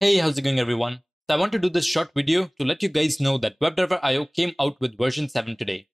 Hey, how's it going everyone? So I want to do this short video to let you guys know that WebDriver.io came out with version 7 today.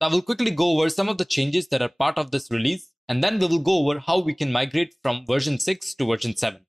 So I will quickly go over some of the changes that are part of this release and then we will go over how we can migrate from version 6 to version 7.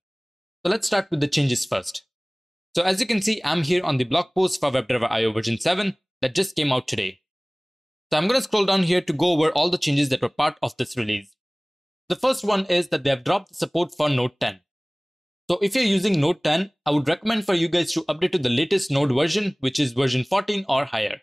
So let's start with the changes first. So as you can see, I'm here on the blog post for WebDriver.io version 7 that just came out today. So I'm going to scroll down here to go over all the changes that were part of this release. The first one is that they have dropped support for Node 10. So if you're using Node 10, I would recommend for you guys to update to the latest Node version, which is version 14 or higher.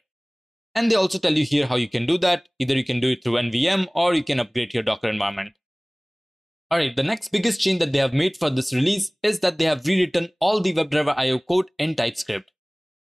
And they also tell you here how you can do that. Either you can do it through NVM or you can upgrade your Docker environment. Alright, the next biggest change that they have made for this release is that they have rewritten all the WebDriver IO code in TypeScript.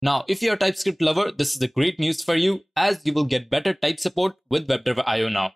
Now, if you're a TypeScript lover, this is the great news for you as you will get better type support with WebDriver IO now.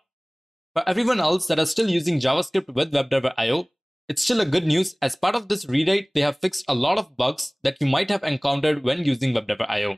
For everyone else that are still using JavaScript with WebDriver IO, it's still a good news as part of this rewrite, they have fixed a lot of bugs that you might have encountered when using WebDriver IO.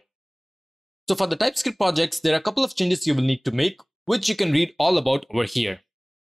So for the TypeScript projects, there are a couple of changes you will need to make, which you can read all about over here.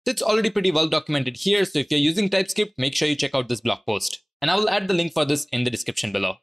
It's already pretty well documented here, so if you're using TypeScript, make sure you check out this blog post. And I will add the link for this in the description below.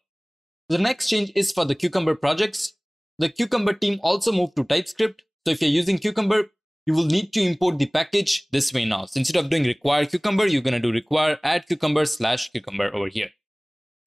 The next change is for the Cucumber projects. The Cucumber team also moved to TypeScript, so if you're using Cucumber, you will need to import the package this way now. So instead of doing require cucumber, you're going to do require add cucumber slash cucumber over here.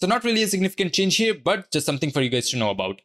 So not really a significant change here, but just something for you guys to know about.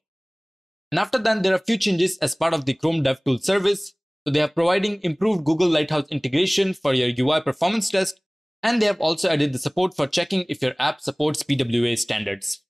And after that, there are a few changes as part of the Chrome DevTools service. So they are providing improved Google Lighthouse integration for your UI performance test. And they have also added the support for checking if your app supports PWA standards.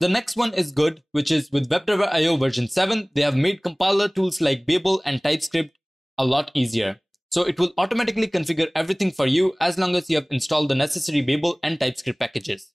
The next one is good, which is with WebDriver IO version 7, they have made compiler tools like Babel and TypeScript a lot easier. So it will automatically configure everything for you as long as you have installed the necessary Babel and TypeScript packages.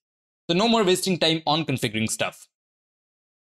So no more wasting time on configuring stuff.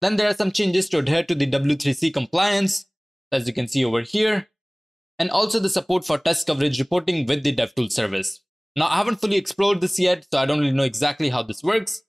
Then there are some changes to adhere to the W3C compliance, as you can see over here, and also the support for test coverage reporting with the DevTools service. Now I haven't fully explored this yet, so I don't really know exactly how this works.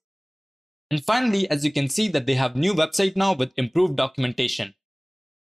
And finally, as you can see that they have new website now with improved documentation.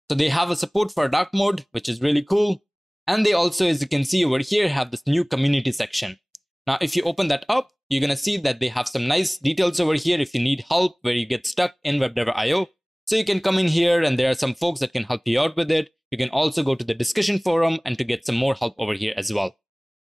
So they have a support for dark mode, which is really cool. And they also, as you can see over here, have this new community section. Now, if you open that up, you're going to see that they have some nice details over here if you need help where you get stuck in WebDriver IO. So you can come in here and there are some folks that can help you out with it. You can also go to the discussion forum and to get some more help over here as well.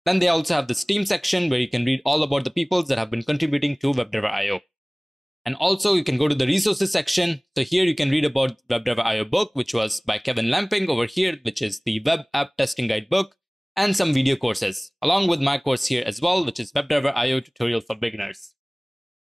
Then they also have the Steam section where you can read all about the peoples that have been contributing to WebDriver IO. And also you can go to the resources section. So here you can read about WebDriver IO book, which was by Kevin Lamping over here, which is the web app testing guide book and some video courses along with my course here as well, which is WebDriver IO tutorial for beginners.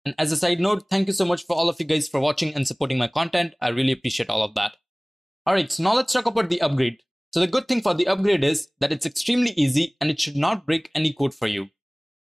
And as a side note, thank you so much for all of you guys for watching and supporting my content. I really appreciate all of that. Alright, so now let's talk about the upgrade. So the good thing for the upgrade is that it's extremely easy and it should not break any code for you.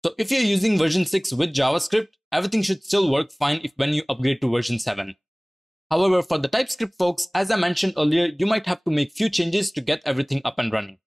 So if you're using version 6 with JavaScript, everything should still work fine if when you upgrade to version 7. However, for the TypeScript folks, as I mentioned earlier, you might have to make few changes to get everything up and running.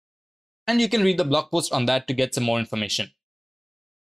And you can read the blog post on that to get some more information.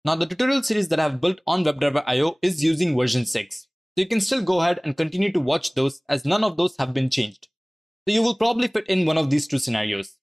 Now the tutorial series that I have built on WebDriver.io is using version 6. So you can still go ahead and continue to watch those as none of those have been changed. So you will probably fit in one of these two scenarios.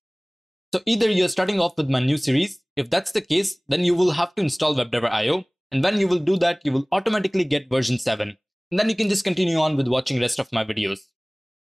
So either you're starting off with my new series. If that's the case, then you will have to install WebDriver IO and when you will do that, you will automatically get version 7. And then you can just continue on with watching rest of my videos.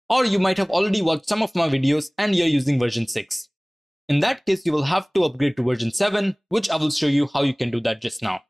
Or you might have already watched some of my videos and you're using version 6. In that case, you will have to upgrade to version 7, which I will show you how you can do that just now.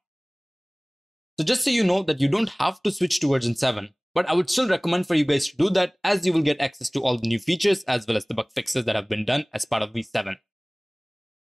So just so you know that you don't have to switch to version 7, but I would still recommend for you guys to do that as you will get access to all the new features as well as the bug fixes that have been done as part of v7.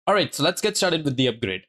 Alright, so let's get started with the upgrade.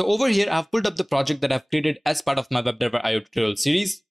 So over here, I've pulled up the project that I've created as part of my WebDriver IO tutorial series.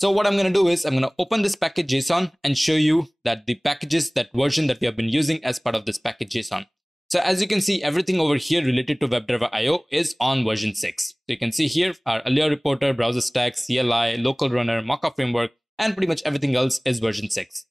So what I'm going to do is I'm going to open this package JSON and show you that the packages, that version that we have been using as part of this package JSON. So as you can see, everything over here related to WebDriver IO is on version 6. So you can see here our Allure Reporter, Browser Stack, CLI, Local Runner, Mocha Framework, and pretty much everything else is version 6.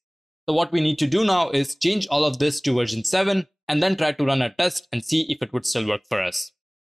So what we need to do now is change all of this to version 7 and then try to run a test and see if it would still work for us.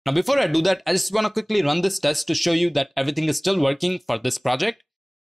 Now before I do that, I just want to quickly run this test to show you that everything is still working for this project.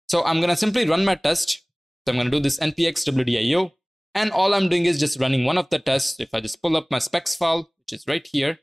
So I'm going to simply run my test. So I'm going to do this npx wdio and all I'm doing is just running one of the tests. If I just pull up my specs file, which is right here.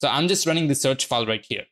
So I'm just running the search file right here.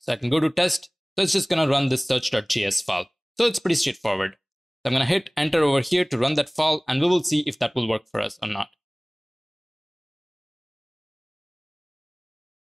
So I can go to test So it's just gonna run this search.js file. So it's pretty straightforward. So I'm gonna hit enter over here to run that file and we will see if that will work for us or not.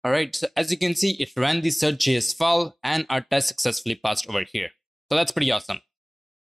Alright, so as you can see, it ran the search.js file and our test successfully passed over here. So that's pretty awesome.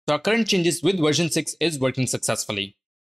So our current changes with version 6 is working successfully.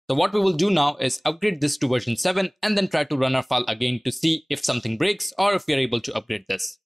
So what we will do now is upgrade this to version 7 and then try to run our file again to see if something breaks or if we are able to upgrade this.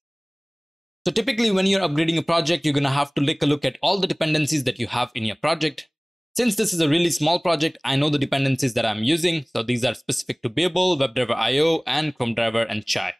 So typically when you're upgrading a project, you're going to have to take a look at all the dependencies that you have in your project. Since this is a really small project, I know the dependencies that I'm using. So these are specific to Babel, WebDriver IO, and ChromeDriver and Chai.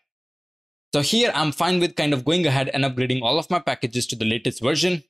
So here I'm fine with kind of going ahead and upgrading all of my packages to the latest version.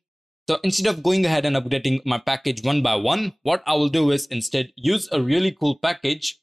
So instead of going ahead and updating my package one by one, what I will do is instead use a really cool package.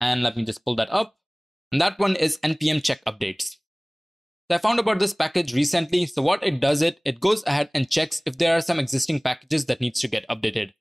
And let me just pull that up. And that one is npm check updates. So I found about this package recently. So what it does it, it goes ahead and checks if there are some existing packages that needs to get updated.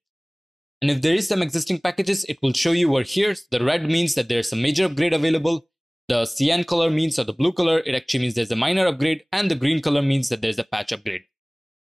And if there is some existing packages, it will show you over here. The red means that there's a major upgrade available. The cyan color means, or the blue color, it actually means there's a minor upgrade. And the green color means that there's a patch upgrade.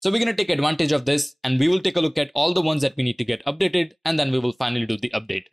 So we're going to take advantage of this and we will take a look at all the ones that we need to get updated and then we will finally do the update.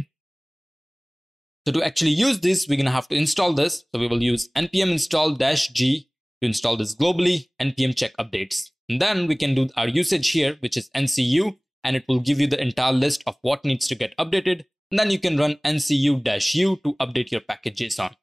So to actually use this, we're going to have to install this. So we will use npm install dash -g to install this globally, npm check updates. And then we can do our usage here, which is ncu, and it will give you the entire list of what needs to get updated. And then you can run ncu-u to update your package JSON.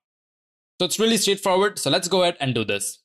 So it's really straightforward. So let's go ahead and do this.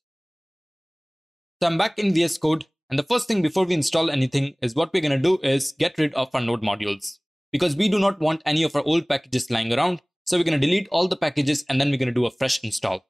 So I'm back in VS Code. And the first thing before we install anything is what we're going to do is get rid of our node modules. Because we do not want any of our old packages lying around. So we're going to delete all the packages and then we're going to do a fresh install.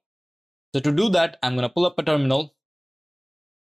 So to do that, I'm going to pull up a terminal.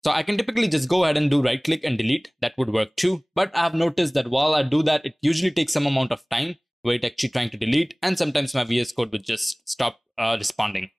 So I can typically just go ahead and do right click and delete. That would work too. But I have noticed that while I do that, it usually takes some amount of time where it's actually trying to delete. And sometimes my VS Code would just stop uh, responding.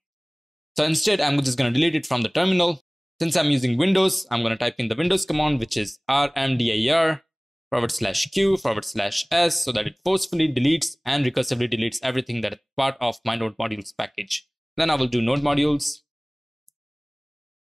So instead, I'm just going to delete it from the terminal. Since I'm using Windows, I'm going to type in the Windows command, which is rmdir forward slash q forward slash s so that it forcefully deletes and recursively deletes everything that is part of my node modules package. Then I will do node modules.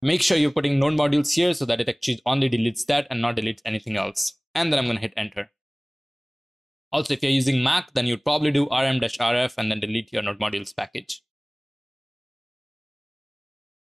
Make sure you're putting node modules here so that it actually only deletes that and not deletes anything else. And then I'm going to hit enter. Also, if you're using Mac, then you'd probably do rm-rf and then delete your node modules package.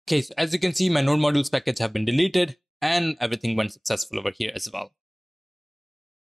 Okay, so as you can see, my node modules package have been deleted and everything went successful over here as well.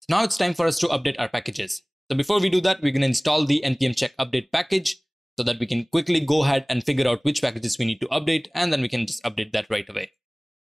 So now it's time for us to update our packages. So before we do that, we're going to install the npm check update package so that we can quickly go ahead and figure out which packages we need to update and then we can just update that right away.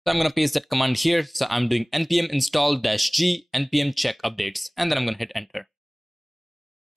So I'm going to paste that command here. So I'm doing npm install dash -g npm check updates and then I'm going to hit enter.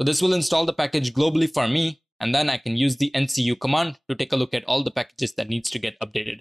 So this will install the package globally for me and then I can use the ncu command to take a look at all the packages that needs to get updated.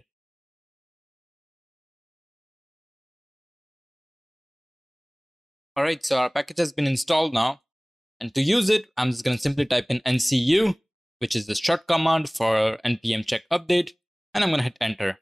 Alright, so our package has been installed now. And to use it, I'm just going to simply type in ncu which is the short command for npm check update, and I'm going to hit enter.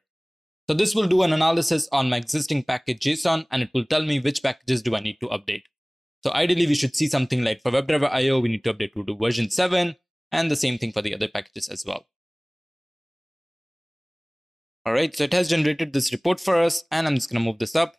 So this will do an analysis on my existing package JSON, and it will tell me which packages do I need to update. So ideally, we should see something like for WebDriver IO, we need to update to version 7, and the same thing for the other packages as well. Alright, so it has generated this report for us, and I'm just going to move this up.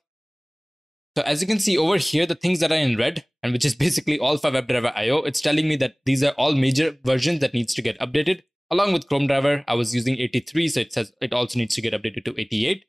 So as you can see over here, the things that are in red, and which is basically all for WebDriver IO, it's telling me that these are all major versions that needs to get updated. Along with Chrome Driver, I was using 83, so it says it also needs to get updated to 88.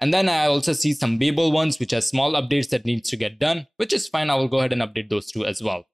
And then I also see some Babel ones, which are small updates that needs to get done, which is fine. I will go ahead and update those two as well.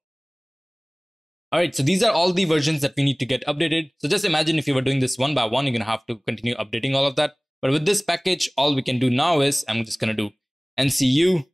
All right, so these are all the versions that we need to get updated. So just imagine if you were doing this one by one, you're to have to continue updating all of that. But with this package, all we can do now is I'm just to do ncu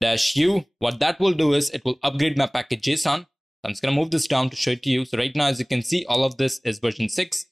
dash u. What that will do is it will upgrade my package JSON. I'm just to move this down to show it to you. So right now, as you can see, all of this is version 6. So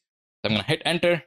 I'm to hit enter.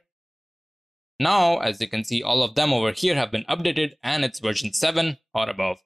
Now, as you can see, all of them over here have been updated and it's version 7 or above.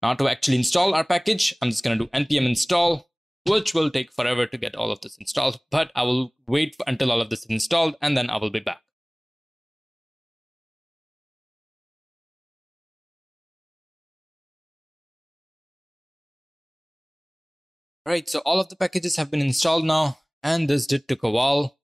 Now to actually install our package, I'm just going to do npm install, which will take forever to get all of this installed, but I will wait until all of this is installed and then I will be back. Right, so all of the packages have been installed now, and this did took a while.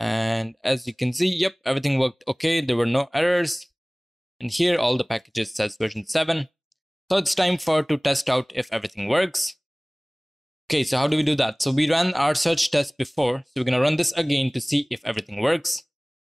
And as you can see, yep, everything worked okay. There were no errors. And here all the packages says version 7. So it's time for to test out if everything works. Okay, so how do we do that? So we ran our search test before. So we're to run this again to see if everything works.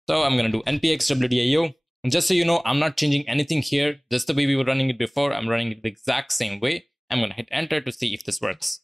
So I'm to do npx wdio. And just so you know, I'm not changing anything here. Just the way we were running it before, I'm running it the exact same way. I'm to hit enter to see if this works.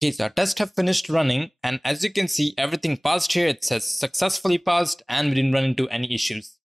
Okay, so our tests have finished running and as you can see, everything passed here. It says successfully passed and we didn't run into any issues.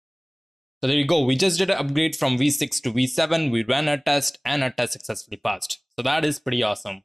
So there you go. We just did an upgrade from V6 to V7. We ran our test and our test successfully passed. So that is pretty awesome.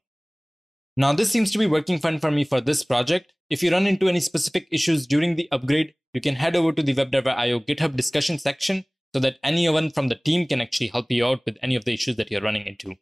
Now this seems to be working fine for me for this project. If you run into any specific issues during the upgrade, you can head over to the WebDriver.io GitHub discussion section so that anyone from the team can actually help you out with any of the issues that you're running into.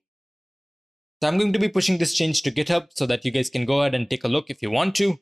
So I'm going to be pushing this change to GitHub so that you guys can go ahead and take a look if you want to.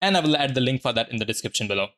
And I will add the link for that in the description below.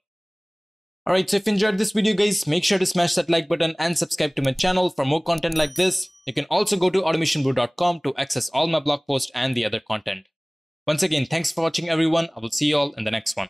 Alright, so if you enjoyed this video guys, make sure to smash that like button and subscribe to my channel for more content like this. You can also go to automationbro.com to access all my blog posts and the other content. Once again, thanks for watching everyone. I will see you all in the next one.